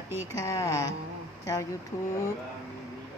วัสดีค่ะ ชาว YouTube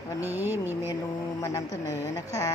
วันนี้มีเมนูมานำเสนอนะคะ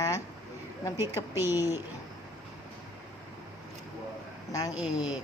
น้ำพริกกะปินางเอก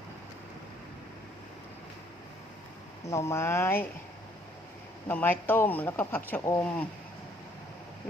หน่อไม้ หน่อไม้ต้มแล้วก็ผักชะอม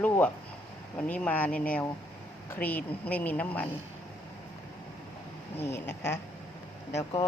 ลวก วันนี้มาในแนวคลีนไม่มีน้ำมัน นี่นะคะ แล้วก็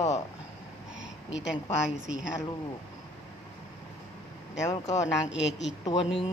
มีแตงกวาอยู่สี่ห้าลูก แล้วก็นางเอกอีกตัวหนึ่ง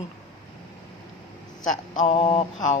สะตอเผา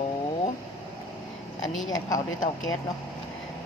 อันนี้ยายเผาด้วยเตาแก๊สเนาะ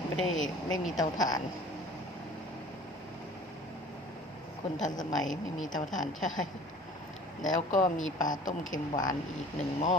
ไม่ได้ไม่มีเตาถ่าน คนทันสมัยไม่มีเตาถ่านใช่ แล้วก็มีปลาต้มเค็มหวานอีกหนึ่งหม้อ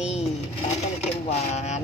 นี่ปลาต้มเค็มหวาน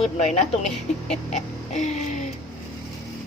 มืดๆหน่อยนะตรงนี้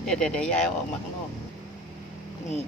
เดี๋ยวเดี๋ยวยายเอาออกมาข้างนอก นี่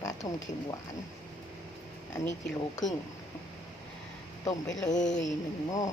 ปลาต้มเค็มหวาน อันนี้กิโลครึ่ง ต้มไปเลยหนึ่งหม้อ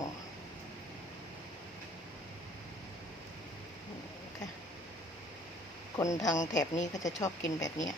คนทางแถบนี้ก็จะชอบกินแบบเนี้ย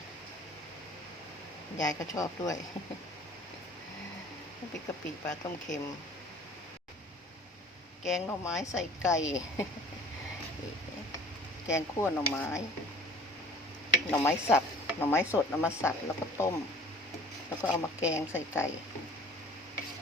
ยายก็ชอบด้วยน้ำพริกกะปิปลาต้มเค็ม แกงหน่อไม้ใส่ไก่ แกงคั่วหน่อไม้ หน่อไม้สับ หน่อไม้สดเอามาสับแล้วก็ต้ม แล้วก็เอามาแกงใส่ไก่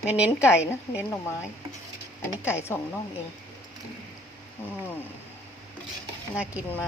ไม่เน้นไก่นะ เน้นหน่อไม้ อันนี้ไก่สองน่องเอง อืมน่ากินไหม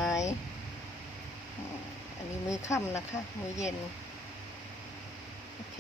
อันนี้มือค่ำนะคะ มือเย็น โอเค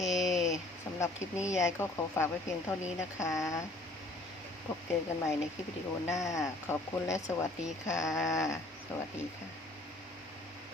สำหรับคลิปนี้ยายก็ขอฝากไว้เพียงเท่านี้นะคะ พบเจอกันใหม่ในคลิปวิดีโอหน้า ขอบคุณและสวัสดีค่ะ สวัสดีค่ะ